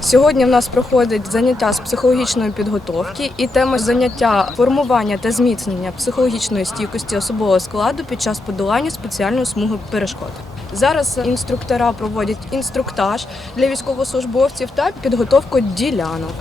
Сьогодні в нас проходить заняття з психологічної підготовки і тема заняття формування та зміцнення психологічної стійкості особового складу під час подолання спеціальної смуги перешкод. Зараз інструктора проводять інструктаж для військовослужбовців та підготовку ділянок.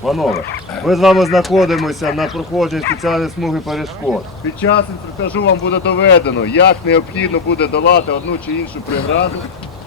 Панове, ми з вами знаходимося на проходженні спеціальної смуги перешкод. Під час інструктажу вам буде доведено, як необхідно буде долати одну чи іншу преграду.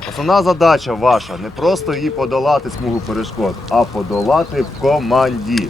Основна задача ваша не просто її подолати смугу перешкод, а подолати в команді.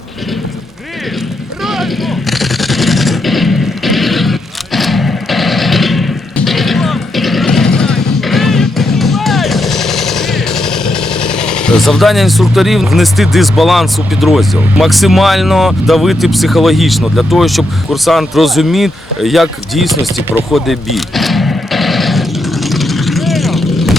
Завдання інструкторів внести дисбаланс у підрозділ, максимально давити психологічно для того, щоб курсант розумів, як в дійсності проходить бій.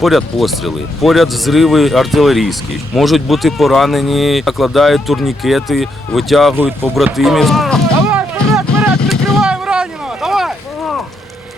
Поряд постріли, поряд взриви артилерійські. Можуть бути поранені, накладають турнікети, витягують побратимів. Давай, вперед, вперед, прикриваємо раненого, давай!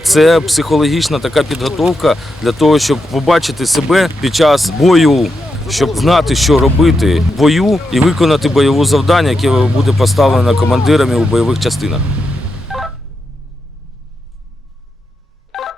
Це психологічна така підготовка для того, щоб побачити себе під час бою, щоб знати, що робити в бою і виконати бойове завдання, яке буде поставлено командирами у бойових частинах.